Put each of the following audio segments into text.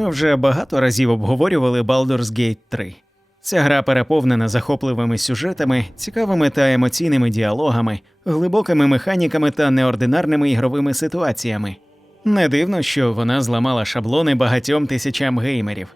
Ми вже багато разів обговорювали Baldur's Gate 3. Ця гра переповнена захопливими сюжетами, цікавими та емоційними діалогами, глибокими механіками та неординарними ігровими ситуаціями. Не дивно, що вона зламала шаблони багатьом тисячам геймерів.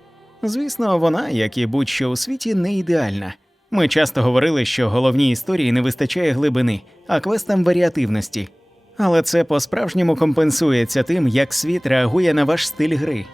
Звісно, вона, як і будь-що у світі, не ідеальна. Ми часто говорили, що головній історії не вистачає глибини, а квестам варіативності. Але це по-справжньому компенсується тим, як світ реагує на ваш стиль гри.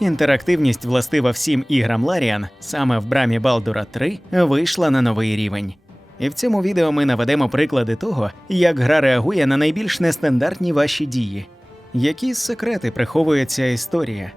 Інтерактивність, властива всім іграм Ларіан, саме в брамі Балдура 3, вийшла на новий рівень. І в цьому відео ми наведемо приклади того, як гра реагує на найбільш нестандартні ваші дії. Які секрети приховує ця історія?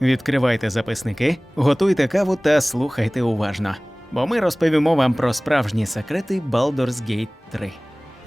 Відкривайте записники, готуйте каву та слухайте уважно, бо ми розповімо вам про справжні секрети Baldur's Gate 3.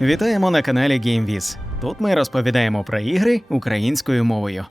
Вітаємо на каналі GameViz. Тут ми розповідаємо про ігри українською мовою.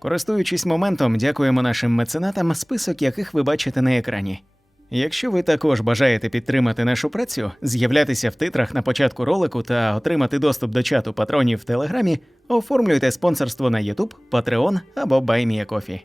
Користуючись моментом, дякуємо нашим меценатам, список яких ви бачите на екрані. Якщо ви також бажаєте підтримати нашу працю, з'являтися в титрах на початку ролику та отримати доступ до чату патронів в Телеграмі, оформлюйте спонсорство на YouTube, Patreon або BuyMeACoffee.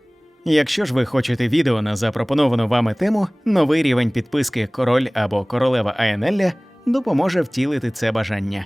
Якщо ж ви хочете відео на запропоновану вами тему, новий рівень підписки Король або Королева Аенелля допоможе втілити це бажання.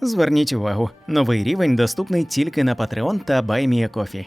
Зверніть увагу, новий рівень доступний тільки на Patreon та BuyMeACoffee.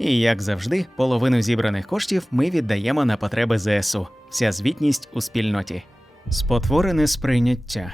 І як завжди, половину зібраних коштів ми віддаємо на потреби ЗСУ. Вся звітність у спільноті. Спотворене сприйняття.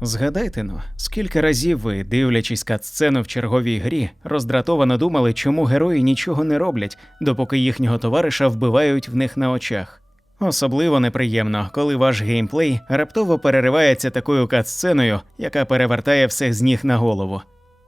Згадайте ну, скільки разів ви, дивлячись катсцену в черговій грі, роздратовано думали, чому герої нічого не роблять, допоки їхнього товариша вбивають в них на очах. Особливо неприємно, коли ваш геймплей раптово переривається такою катсценою, яка перевертає все з ніг на голову.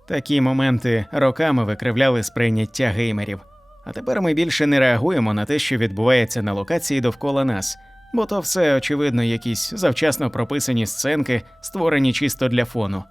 Такі моменти роками викривляли сприйняття геймерів. А тепер ми більше не реагуємо на те, що відбувається на локації довкола нас, бо то все, очевидно, якісь завчасно прописані сценки, створені чисто для фону.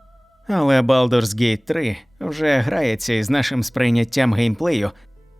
Але Baldur's Gate 3 вже грається із нашим сприйняттям геймплею,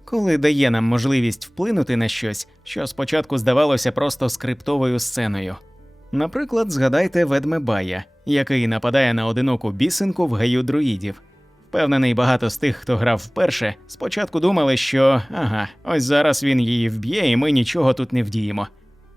коли дає нам можливість вплинути на щось, що спочатку здавалося просто скриптовою сценою. Наприклад, згадайте Ведмебая, який нападає на одиноку бісенку в гаю друїдів. Впевнений, багато з тих, хто грав вперше, спочатку думали, що ага, ось зараз він її вб'є, і ми нічого тут не вдіємо.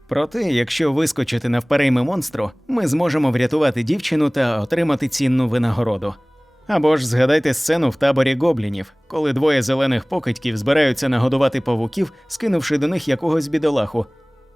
Проте, якщо вискочити навперейми монстру, ми зможемо врятувати дівчину та отримати цінну винагороду. Або ж згадайте сцену в таборі гоблінів, коли двоє зелених покидьків збираються нагодувати павуків, скинувши до них якогось бідолаху.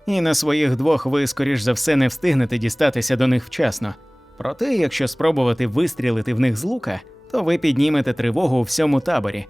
І на своїх двох ви, скоріш за все, не встигнете дістатися до них вчасно. Проте, якщо спробувати вистрілити в них з лука, то ви піднімете тривогу у всьому таборі.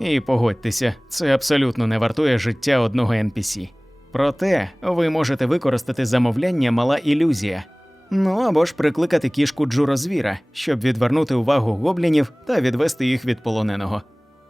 І погодьтеся, це абсолютно не вартує життя одного NPC. Проте ви можете використати замовляння мала ілюзія. Ну або ж прикликати кішку джурозвіра, щоб відвернути увагу гоблінів та відвести їх від полоненого.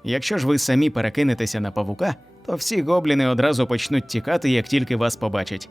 Якщо ж ви самі перекинетеся на павука, то всі гобліни одразу почнуть тікати, як тільки вас побачать.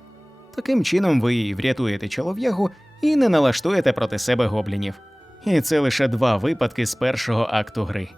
Таким чином ви і врятуєте чолов'ягу і не налаштуєте проти себе гоблінів. І це лише два випадки з першого акту гри.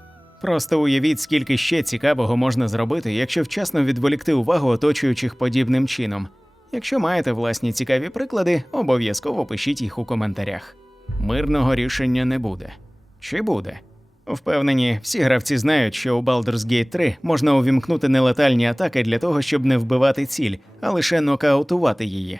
Просто уявіть, скільки ще цікавого можна зробити, якщо вчасно відволікти увагу оточуючих подібним чином. Якщо маєте власні цікаві приклади, обов'язково пишіть їх у коментарях. Мирного рішення не буде. Чи буде? Впевнені, всі гравці знають, що у Baldur's Gate 3 можна увімкнути нелетальні атаки для того, щоб не вбивати ціль, а лише нокаутувати її.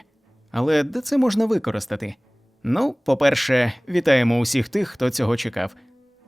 Але де це можна використати? Ну, по-перше, вітаємо усіх тих, хто цього чекав.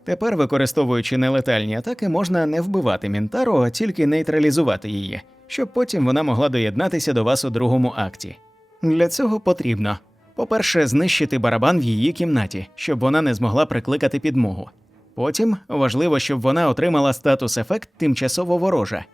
Тепер, використовуючи нелетальні атаки, можна не вбивати Мінтару, а тільки нейтралізувати її, щоб потім вона могла доєднатися до вас у другому акті. Для цього потрібно, по-перше, знищити барабан в її кімнаті, щоб вона не змогла прикликати підмогу. Потім важливо, щоб вона отримала статус ефект тимчасово ворожа.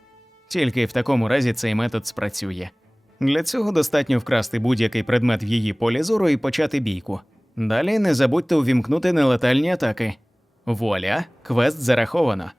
Тільки в такому разі цей метод спрацює. Для цього достатньо вкрасти будь-який предмет в її полі зору і почати бійку. Далі не забудьте увімкнути нелетальні атаки. Вуаля, квест зараховано.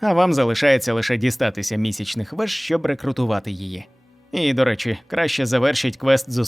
А вам залишається лише дістатися місячних веж, щоб рекрутувати її. І, до речі, краще завершіть квест з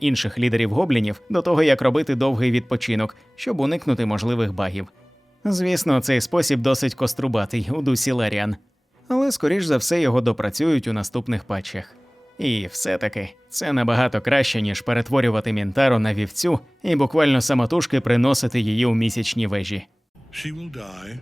інших лідерів гоблінів до того, як робити довгий відпочинок, щоб уникнути можливих багів. Звісно, цей спосіб досить кострубатий у дусі Ларіан, але скоріш за все його допрацюють у наступних патчах. І все-таки це набагато краще, ніж перетворювати Мінтару на вівцю і буквально самотужки приносити її у місячні вежі. She will die,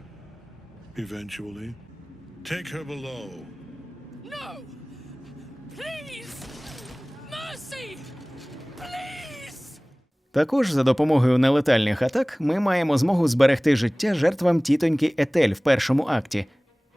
eventually. Take her below. No! Please! mercy! Please! Також за допомогою нелетальних атак ми маємо змогу зберегти життя жертвам тітоньки Етель в першому акті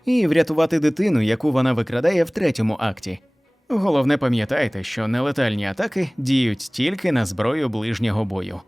і врятувати дитину, яку вона викрадає в третьому акті. Головне пам'ятайте, що нелетальні атаки діють тільки на зброю ближнього бою.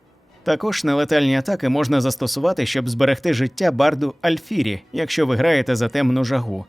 Також нелетальні атаки можна застосувати, щоб зберегти життя барду Альфірі, якщо ви граєте за темну жагу.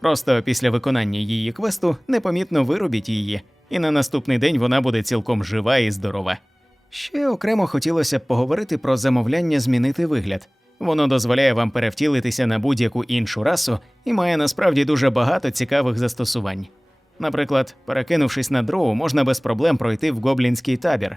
Просто після виконання її квесту непомітно вирубіть її, і на наступний день вона буде цілком жива і здорова. Ще окремо хотілося б поговорити про замовляння змінити вигляд. Воно дозволяє вам перевтілитися на будь-яку іншу расу і має насправді дуже багато цікавих застосувань. Наприклад, перекинувшись на дроу, можна без проблем пройти в гоблінський табір.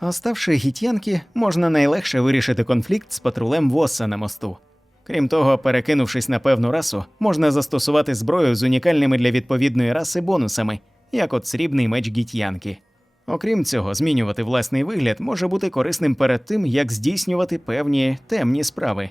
А ставши гітянки, можна найлегше вирішити конфлікт з патрулем Восса на мосту. Крім того, перекинувшись на певну расу, можна застосувати зброю з унікальними для відповідної раси бонусами, як от срібний меч гітянки. Окрім цього, змінювати власний вигляд може бути корисним перед тим, як здійснювати певні темні справи.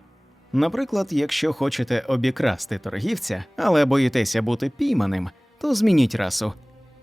Наприклад, якщо хочете обікрасти торгівця, але боїтеся бути пійманим, то змініть расу.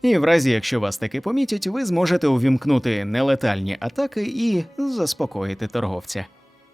І в разі, якщо вас таки помітять, ви зможете увімкнути нелетальні атаки і заспокоїти торговця.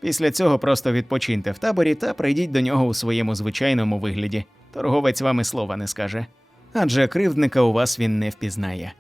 Після цього просто відпочиньте в таборі та прийдіть до нього у своєму звичайному вигляді. Торговець вам і слова не скаже. Адже кривдника у вас він не впізнає.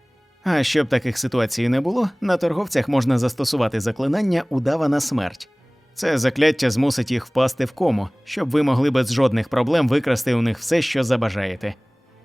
А щоб таких ситуацій не було, на торговцях можна застосувати заклинання удавана смерть. Це закляття змусить їх впасти в кому, щоб ви могли без жодних проблем викрасти у них все, що забажаєте.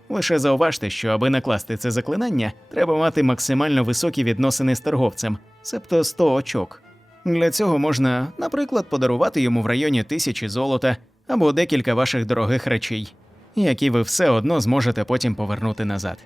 Лише зауважте, що аби накласти це заклинання, треба мати максимально високі відносини з торговцем, себто 100 очок. Для цього можна, наприклад, подарувати йому в районі тисячі золота або декілька ваших дорогих речей, які ви все одно зможете потім повернути назад.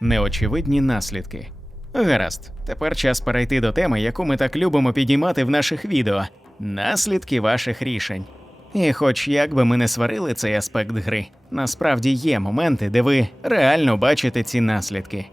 Неочевидні наслідки. Гаразд, тепер час перейти до теми, яку ми так любимо підіймати в наших відео наслідки ваших рішень. І хоч як би ми не сварили цей аспект гри, насправді є моменти, де ви реально бачите ці наслідки.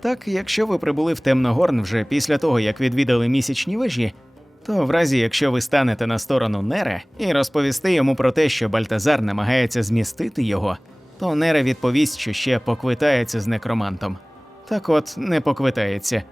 Так, якщо ви прибули в Темногорн вже після того, як відвідали місячні вежі, то в разі, якщо ви станете на сторону Нере і розповісти йому про те, що Бальтазар намагається змістити його, то Нере відповість, що ще поквитається з некромантом. Так от не поквитається.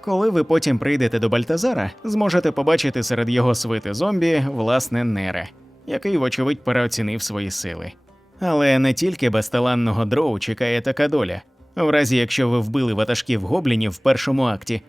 Коли ви потім прийдете до Бальтазара, зможете побачити серед його свити зомбі власне Нере, який, вочевидь, переоцінив свої сили. Але не тільки безталанного дроу чекає така доля. В разі, якщо ви вбили ватажків гоблінів в першому акті,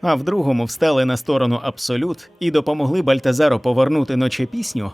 а в другому встали на сторону Абсолют і допомогли Бальтазару повернути ночі пісню,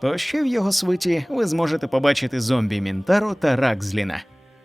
то ще в його свиті ви зможете побачити зомбі Мінтару та Ракзліна.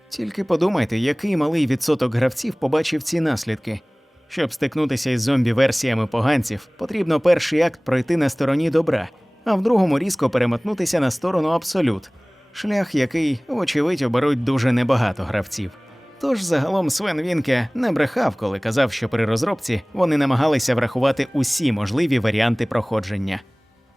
Тільки подумайте, який малий відсоток гравців побачив ці наслідки. Щоб стикнутися із зомбі-версіями поганців, потрібно перший акт пройти на стороні добра, а в другому різко перемотнутися на сторону Абсолют, шлях, який, вочевидь, оберуть дуже небагато гравців. Тож загалом Свен Вінке не брехав, коли казав, що при розробці вони намагалися врахувати усі можливі варіанти проходження.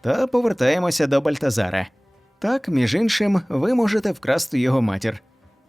Та повертаємося до Бальтазара. Так, між іншим, ви можете вкрасти його матір.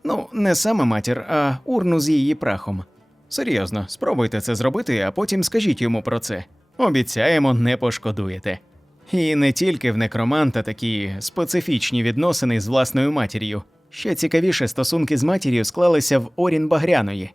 Ну, не саме матір, а урну з її прахом. Серйозно, спробуйте це зробити, а потім скажіть йому про це. Обіцяємо, не пошкодуєте. І не тільки в некроманта такі специфічні відносини з власною матір'ю. Ще цікавіше стосунки з матір'ю склалися в Орін Багряної.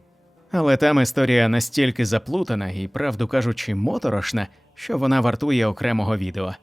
Але там історія настільки заплутана і, правду кажучи, моторошна, що вона вартує окремого відео.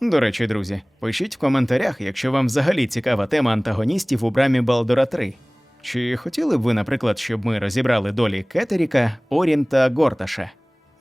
До речі, друзі, пишіть в коментарях, якщо вам взагалі цікава тема антагоністів у брамі Балдора 3. Чи хотіли б ви, наприклад, щоб ми розібрали долі Кетеріка, Орін та Горташа?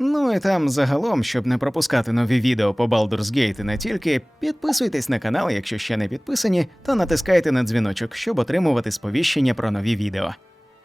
Ну і там загалом, щоб не пропускати нові відео по Baldur's Gate і не тільки, підписуйтесь на канал, якщо ще не підписані, та натискайте на дзвіночок, щоб отримувати сповіщення про нові відео.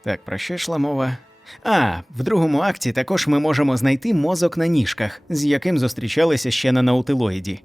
Так, про що йшла мова? А, в другому акті також ми можемо знайти мозок на ніжках, з яким зустрічалися ще на наутилоїді.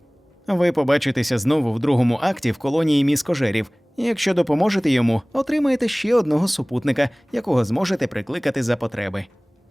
Ви побачитеся знову в другому акті в колонії міскожерів. Якщо допоможете йому, отримаєте ще одного супутника, якого зможете прикликати за потреби.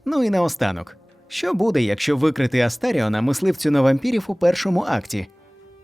Ну і наостанок. Що буде, якщо викрити Астаріона мисливцю на вампірів у першому акті?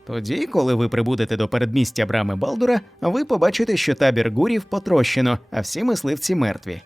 Тоді, коли ви прибудете до передмістя брами Балдура, ви побачите, що табір гурів потрощено, а всі мисливці мертві.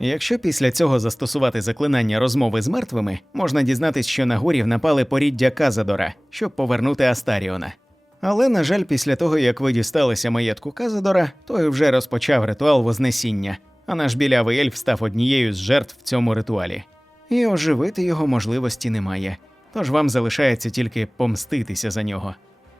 Якщо після цього застосувати заклинання розмови з мертвими, можна дізнатись, що на гурів напали поріддя Казадора, щоб повернути Астаріона. Але, на жаль, після того, як ви дісталися маєтку Казадора, той вже розпочав ритуал Вознесіння, а наш білявий ельф став однією з жертв в цьому ритуалі. І оживити його можливості немає. Тож вам залишається тільки помститися за нього.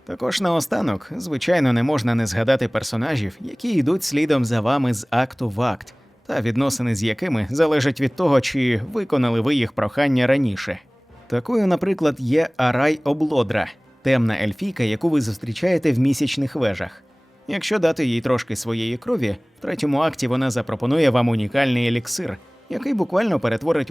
Також наостанок, звичайно, не можна не згадати персонажів, які йдуть слідом за вами з акту в акт, та відносини з якими залежать від того, чи виконали ви їх прохання раніше. Такою, наприклад, є Арай Облодра, темна ельфійка, яку ви зустрічаєте в місячних вежах. Якщо дати їй трошки своєї крові, в третьому акті вона запропонує вам унікальний еліксир, який буквально перетворить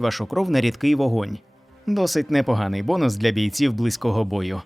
вашу кров на рідкий вогонь. Досить непоганий бонус для бійців близького бою.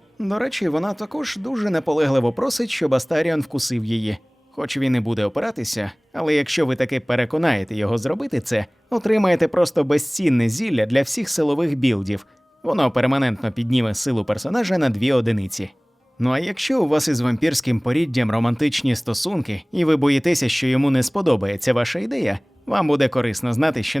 До речі, вона також дуже наполегливо просить, щоб Астаріон вкусив її. Хоч він і буде опиратися, але якщо ви таки переконаєте його зробити це, отримаєте просто безцінне зілля для всіх силових білдів. Воно перманентно підніме силу персонажа на дві одиниці. Ну а якщо у вас із вампірським поріддям романтичні стосунки, і ви боїтеся, що йому не сподобається ваша ідея, вам буде корисно знати, що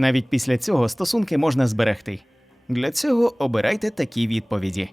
навіть після цього стосунки можна зберегти. Для цього обирайте такі відповіді.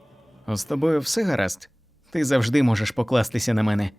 З тобою все гаразд. Ти завжди можеш покластися на мене.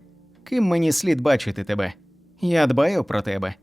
Ким мені слід бачити тебе? Я дбаю про тебе.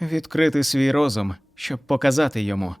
Відкрити свій розум, щоб показати йому.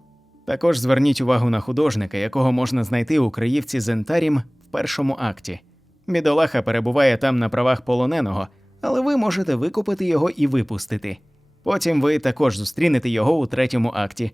Також зверніть увагу на художника, якого можна знайти у Криївці Зентарім в першому акті. Бідолаха перебуває там на правах полоненого, але ви можете викупити його і випустити. Потім ви також зустрінете його у третьому акті,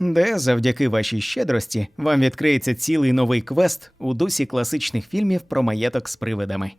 де завдяки вашій щедрості вам відкриється цілий новий квест у дусі класичних фільмів про маєток з привидами.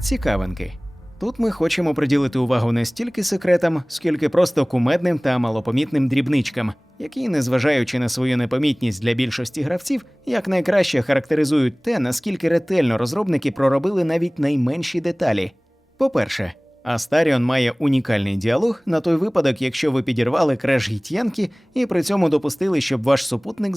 Цікавинки. Тут ми хочемо приділити увагу не стільки секретам, скільки просто кумедним та малопомітним дрібничкам, які, незважаючи на свою непомітність для більшості гравців, якнайкраще характеризують те, наскільки ретельно розробники проробили навіть найменші деталі. По-перше, Астаріон має унікальний діалог на той випадок, якщо ви підірвали креш гітьянки і при цьому допустили, щоб ваш супутник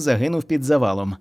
загинув під завалом.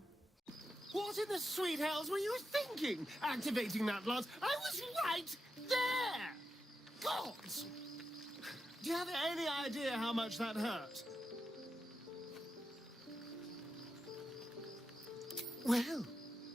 Well,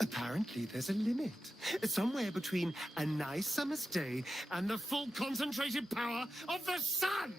apparently there's a limit. Somewhere between a nice summer's day and the full concentrated power of the sun!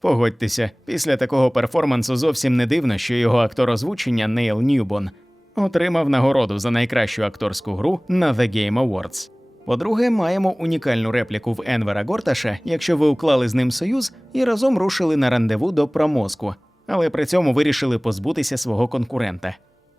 Погодьтеся, після такого перформансу зовсім не дивно, що його актор озвучення Нейл Ньюбон отримав нагороду за найкращу акторську гру на The Game Awards. По-друге, маємо унікальну репліку в Енвера Горташа, якщо ви уклали з ним союз і разом рушили на рандеву до промозку, але при цьому вирішили позбутися свого конкурента.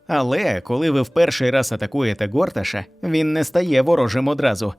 Але коли ви в перший раз атакуєте Горташа, він не стає ворожим одразу.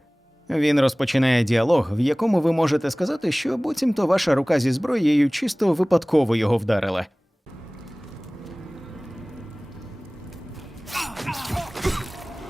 Він розпочинає діалог, в якому ви можете сказати, що буцімто ваша рука зі зброєю чисто випадково його вдарила.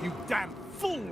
You damn fool!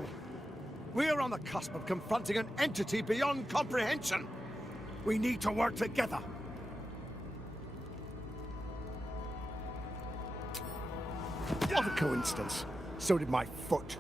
We're on the cusp of confronting an entity beyond comprehension. We need to work together. Coincidence. So did my foot.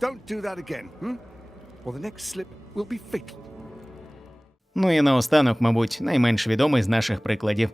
Don't do that again, hmm? Or the next slip will be fatal. Ну і наостанок, мабуть, найменш відомий з наших прикладів.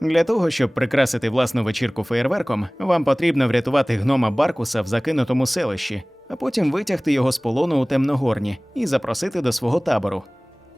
Для того, щоб прикрасити власну вечірку феєрверком, вам потрібно врятувати гнома Баркуса в закинутому селищі, а потім витягти його з полону у темногорні і запросити до свого табору.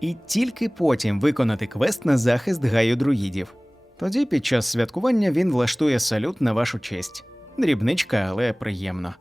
І тільки потім виконати квест на захист гаю друїдів. Тоді під час святкування він влаштує салют на вашу честь. Дрібничка, але приємно.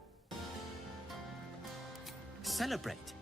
Celebrate.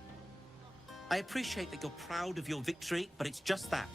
I appreciate that you're proud of your victory, but it's just that.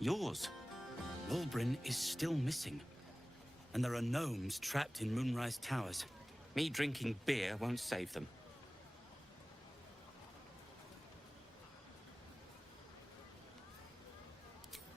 Yours. Lulbrin is still missing. And there are gnomes trapped in Moonrise Towers. Me drinking beer won't save them.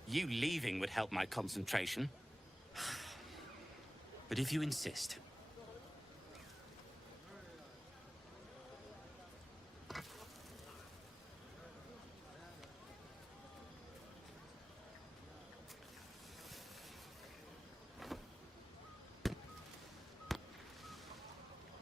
You leaving would help my concentration. But if you insist,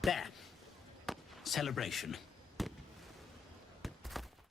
there. Celebration.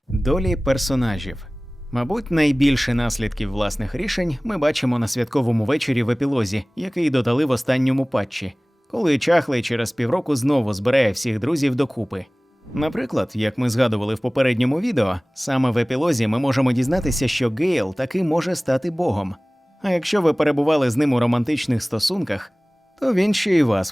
Долі персонажів. Мабуть, найбільше наслідків власних рішень ми бачимо на святковому вечорі в епілозі, який додали в останньому патчі, коли чахлий через півроку знову збирає всіх друзів докупи. Наприклад, як ми згадували в попередньому відео, саме в епілозі ми можемо дізнатися, що Гейл таки може стати богом. А якщо ви перебували з ним у романтичних стосунках, то він ще й вас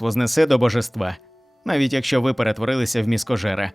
вознесе до божества, навіть якщо ви перетворилися в міскожера.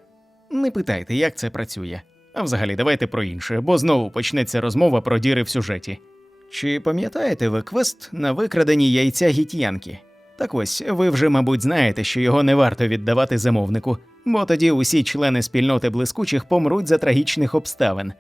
Не питайте, як це працює. А взагалі, давайте про інше, бо знову почнеться розмова про діри в сюжеті. Чи пам'ятаєте ви квест на викраденні яйця гітьянки? Так ось, ви вже, мабуть, знаєте, що його не варто віддавати замовнику, бо тоді усі члени спільноти блискучих помруть за трагічних обставин.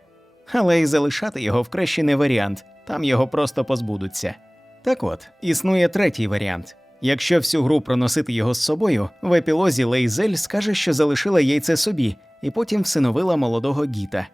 Але й залишати його вкраще не варіант, там його просто позбудуться. Так от, існує третій варіант. Якщо всю гру проносити його з собою, в епілозі Лейзель скаже, що залишила яйце собі, і потім всиновила молодого гіта.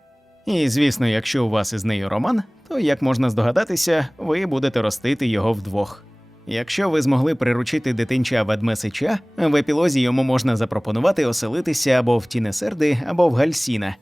І звісно, якщо у вас із нею роман, то як можна здогадатися, ви будете ростити його вдвох. Якщо ви змогли приручити дитинча ведмесича, в епілозі йому можна запропонувати оселитися або в Тінесерди, або в Гальсіна.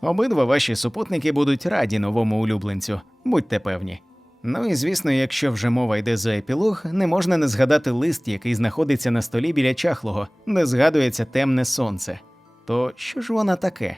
Обидва ваші супутники будуть раді новому улюбленцю, будьте певні. Ну і звісно, якщо вже мова йде за епілог, не можна не згадати лист, який знаходиться на столі біля чахлого, де згадується темне сонце. То що ж вона таке?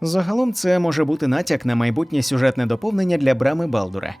Загалом це може бути натяк на майбутнє сюжетне доповнення для брами Балдура.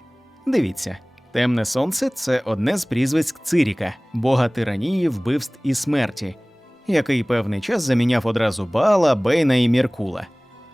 Дивіться, темне сонце це одне з прізвиськ Циріка, бога тиранії, вбивств і смерті, який певний час заміняв одразу Баала, Бейна і Міркула.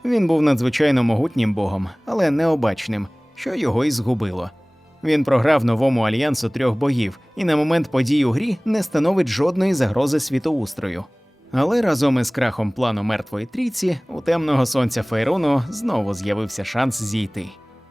Він був надзвичайно могутнім богом, але необачним, що його і згубило. Він програв новому альянсу трьох богів і на момент подій у грі не становить жодної загрози світоустрою. Але разом із крахом плану мертвої трійці у темного сонця Фейрону знову з'явився шанс зійти.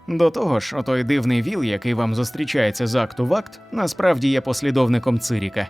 До того ж, отой дивний віл, який вам зустрічається з акту в акт, насправді є послідовником Циріка.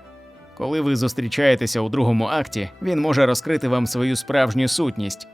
Коли ви зустрічаєтеся у другому акті, він може розкрити вам свою справжню сутність.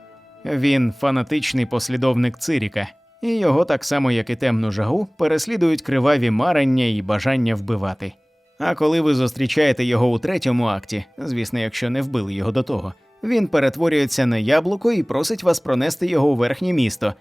Він фанатичний послідовник Циріка, і його так само, як і темну жагу, переслідують криваві марення і бажання вбивати. А коли ви зустрічаєте його у третьому акті, звісно, якщо не вбили його до того, він перетворюється на яблуко і просить вас пронести його у верхнє місто,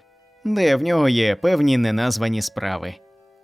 де в нього є певні неназвані справи.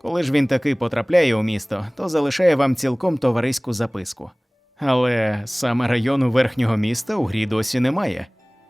Коли ж він таки потрапляє у місто, то залишає вам цілком товариську записку. Але саме району верхнього міста у грі досі немає.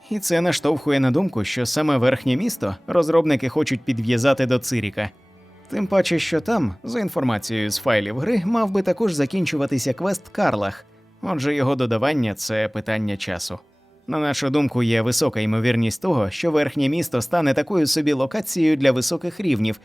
І це наштовхує на думку, що саме верхнє місто розробники хочуть підв'язати до Циріка. Тим паче, що там, за інформацією з файлів гри, мав би також закінчуватися квест Карлах, отже, його додавання це питання часу. На нашу думку, є висока ймовірність того, що верхнє місто стане такою собі локацією для високих рівнів,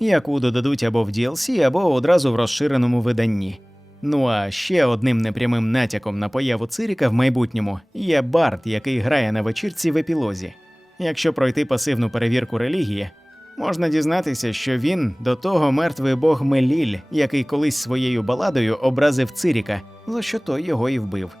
яку додадуть або в DLC, або одразу в розширеному виданні. Ну а ще одним непрямим натяком на появу Циріка в майбутньому є Барт, який грає на вечірці в епілозі. Якщо пройти пасивну перевірку релігії, можна дізнатися, що він до того мертвий бог Меліль, який колись своєю баладою образив Циріка, за що той його і вбив.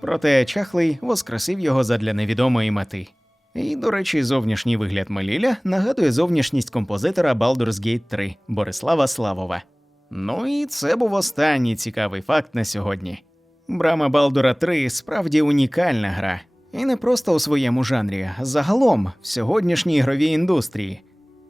Проте чахлий воскресив його задля невідомої мети. І, до речі, зовнішній вигляд Меліля нагадує зовнішність композитора Baldur's Gate 3 Борислава Славова. Ну і це був останній цікавий факт на сьогодні. Брама Балдура 3 справді унікальна гра, і не просто у своєму жанрі, а загалом в сьогоднішній ігровій індустрії.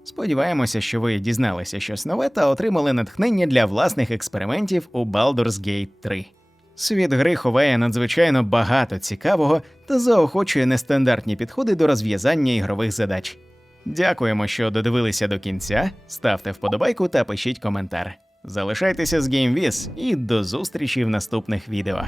Сподіваємося, що ви дізналися щось нове та отримали натхнення для власних експериментів у Baldur's Gate 3. Світ гри ховає надзвичайно багато цікавого та заохочує нестандартні підходи до розв'язання ігрових задач. Дякуємо, що додивилися до кінця. Ставте вподобайку та пишіть коментар. Залишайтеся з GameVis і до зустрічі в наступних відео.